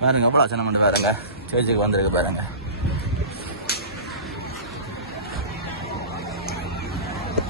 பாருங்க எவ்வளோ சின்ன பண்ணி பாருங்க. சேர்ச்சுக்கு வந்திருக்கு பாருங்க.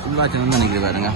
ஃபுல்லாக சின்ன நிற்குது பாருங்க.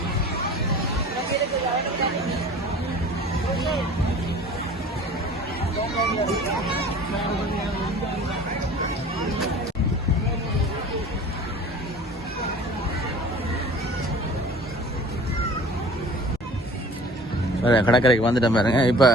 பாருங்க, கடற்கரைக்கு வந்துட்டேன் பாருங்க. இப்போ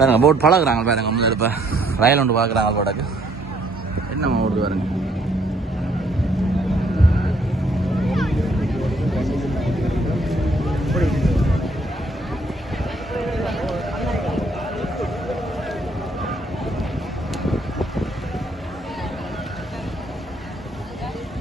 பாருங்க போட் பழகுறாங்க பாருங்க முதல்ல இப்போ. ரயில் ஒன்று பார்க்குறாங்க போட்டக்கு என்னம்மா ஓடுது பாருங்க.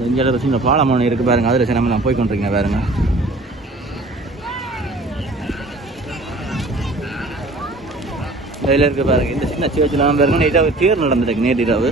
இந்த இடத்துல சின்ன பாலமான ஒன்று இருக்கு பாருங்க அதில் சின்ன நான் போய் கொண்டிருக்கீங்க பாருங்க. இதில் இருக்கு பாருங்க. இந்த சின்ன சேர்ச்சிலாம் பாருங்க நேற்று தேர் நடந்துருக்கு நேற்று இரவு.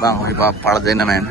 வாங்க போய் பா பழது என்ன மேம்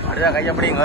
அப்படியே கையை பிடிங்க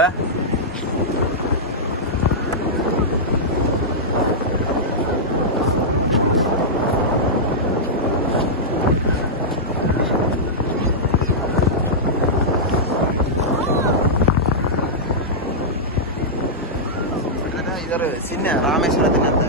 இது ஒரு சின்ன ராமேஸ்வரத்தின் அந்த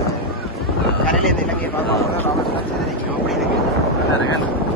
கரையிலேருந்து இலங்கையை பார்க்கணும் ராமேஸ்வரம் அப்படி இருக்கு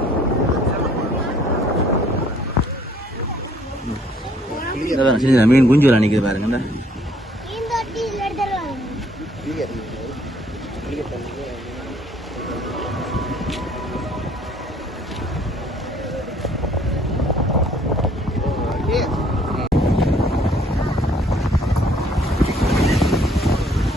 சின்ன மீன் குஞ்சு விழா நிற்கிது பாருங்க இந்த.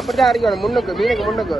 அப்படிதான் அடிக்கணும். முன்னுக்கு மீனுக்கு முன்னுக்கு.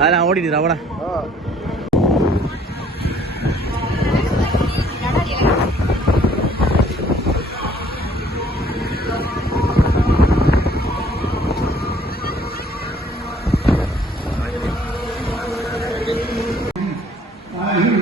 அதெல்லாம் ஓடிட்டு அவடா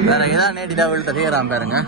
வேற ஏதாவது நேட்டி டபுள்கிட்ட செய்யறான் பாருங்க.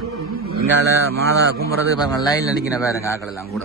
இங்கால மாலை கும்புறது பாருங்க லைன்ல நிக்கிற பாருங்க ஆக்கள் எல்லாம் கூட.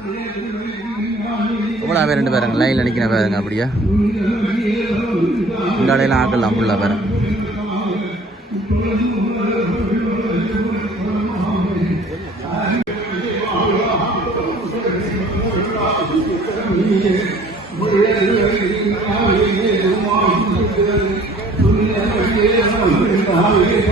இவ்வளோ பேர் ரெண்டு பேருங்க லைனில் நிற்கிறேன் பாருங்க அப்படியே? இந்த எல்லாம் ஆக்கலாம் ஃபுல்லாக பாருங்க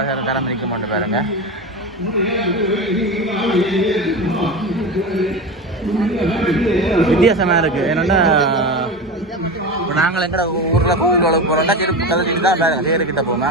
எதிர்பார்க்கல தரம் நிற்க பாருங்க. வித்தியாசமா இருக்கு. என்னன்னா இப்போ நாங்கள் எங்கட ஊர்ல கோவில் வளர்க்க போறோம்னா செருப்பு கலட்டிட்டு தான் பாருங்க. போங்க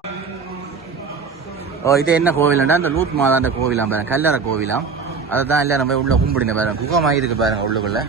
ஓ இது என்ன கோவில்னா இந்த லூத் மாதாண்ட கோவிலாம் பாருங்க. கல்லறை கோவிலாம் அதை தான் எல்லாரும் போய் உள்ள கும்பிடின பாருங்க. குகமாக இருக்கு பாருங்க உள்ளுக்குள்ள.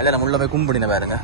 எல்லாரும் உள்ளே போய் கும்பிடின பாருங்க.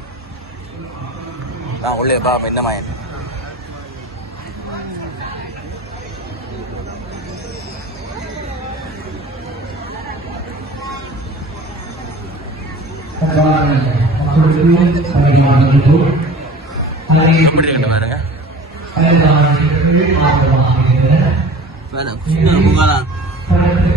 நான் உள்ளே பாப்பேன் என்ன மாயன்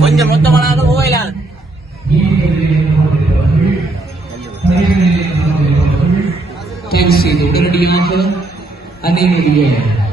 கொஞ்சம் மொத்தமான போயிலாம் தயவு செய்து உடனடியாக அனைவருடைய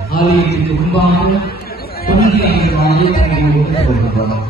ஆலயத்திற்கு முன்பாக புனிதமாய் கொண்டிருக்கிறோம்.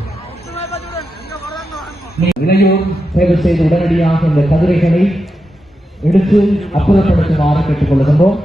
இளையோர் தயவு செய்து உடனடியாக இந்த கதிரைகளை எடுத்து அப்புறப்படுத்துமாறு கேட்டுக்கொள்கின்றோம்.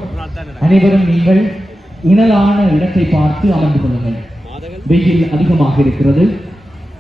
அனைவரும் நீங்கள் இனலான இடத்தை பார்த்து அமர்ந்து கொள்ளுங்கள். வெயில் அதிகமாக இருக்கிறது.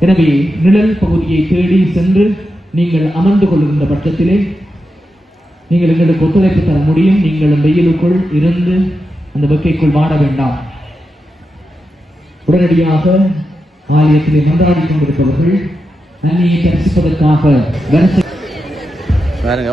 எனவே நிழல் பகுதியை தேடி சென்று நீங்கள் அமர்ந்து கொள்கின்ற பட்சத்திலே நீங்கள் எங்களுக்கு ஒத்துழைப்பு தர முடியும். நீங்களும் வெயிலுக்குள் இருந்து அந்த வெக்கைக்குள் வாட வேண்டாம். உடனடியாக ஆலயத்திலே மன்றாடி கொண்டிருப்பவர்கள் அன்னையை தரிசிப்பதற்காக பாருங்க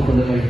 கொள்ளுங்கள்.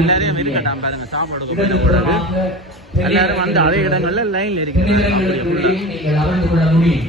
எல்லாரையும் இருக்கட்டாம் பாருங்க சாப்பாடு எல்லாரும் வந்து அதே இடங்கள்ல லைன்ல இருக்கு திணைகளுக்குள்ளே நீங்கள் அமர்ந்து கொள்ள முடியும்.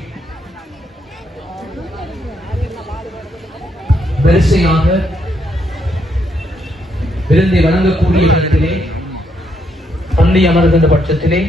வரிசையாக விருந்தை வழங்கக்கூடிய பந்தி அமர்கின்ற பட்சத்திலே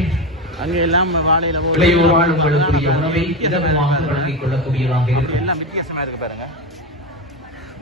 அங்க எல்லாம் வாழையில போட்டு இளையோரால் உங்களுக்குரிய உணவை வித்தியாசமா இதமாக இருக்கு வழங்கிக் கொள்ளக்கூடியதாக இருக்கும் எல்லாம் வித்தியாசமா இருக்கு பாருங்க.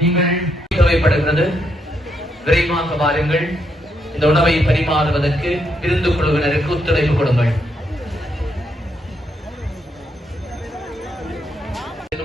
நீங்கள் தேவைப்படுகிறது விரைவாக வாருங்கள். இந்த உணவை பரிமாறுவதற்கு விருந்து குழுவினருக்கு ஒத்துழைப்பு கொடுங்கள்.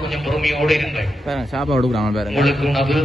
கொஞ்சம் பொறுமையோடு இருங்கள். பாருங்க சாப்பாடு உங்களுக்கு உணவு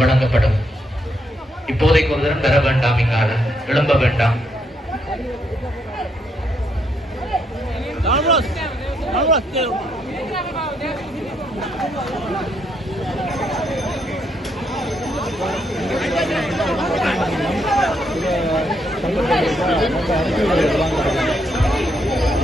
வழங்கப்படும். இப்போதைக்கு ஒரு தரம் பெற வேண்டாம் இங்கால. விளம்ப வேண்டாம்.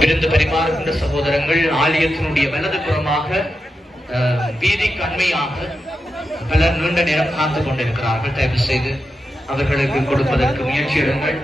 விருந்து பரிமாறுகின்ற சகோதரங்கள் ஆலயத்தினுடைய வலது புறமாக அஹ், கண்மையாக பலர் நீண்ட நேரம் காத்துக் கொண்டிருக்கிறார்கள். தயவு செய்து அவர்களுக்கு கொடுப்பதற்கு முயற்சி எடுங்கள்.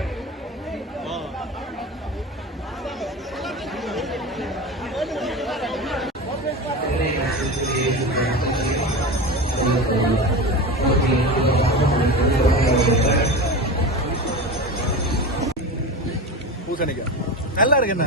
நல்லா இருக்கு என்ன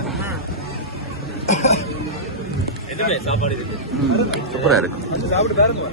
சூப்பரா இருக்கு. சாப்பிட்டு பாருங்க.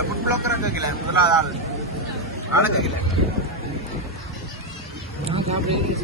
ஃபுட் பிளாக்கரா கேட்கல முதலாவது ஆள். ஆளை கேட்கல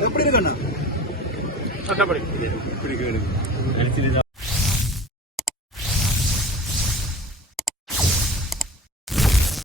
எப்படி இருக்கு அண்ணா